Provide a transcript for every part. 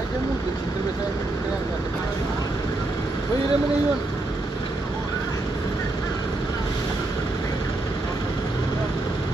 ai de mult, deci trebuie să ai multe de ani ca să Păi rămâne Ion.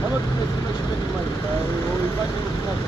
Da, mă, tu sună și pe mai, dar o îi face un stat,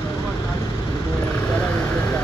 salariul de ăsta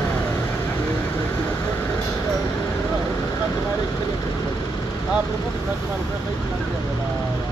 Apropo, că dacă m-a lucrat aici în Anglia, de la, la,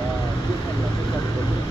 la firma, la firma de pământ,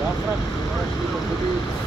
la frate, era și de pământ,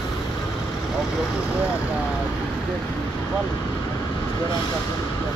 au plăcut ăia ca de ștergi școală, speram că acolo știa,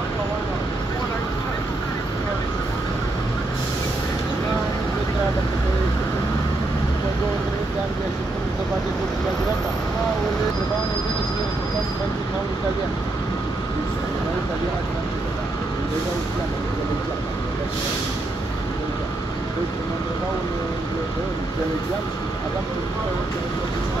înțelegeam și aveam senzația că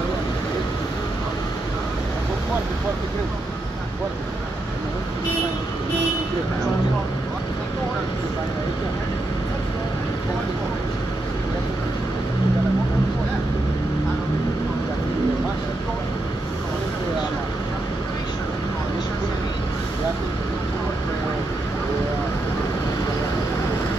a fost foarte, foarte greu. Foarte greu.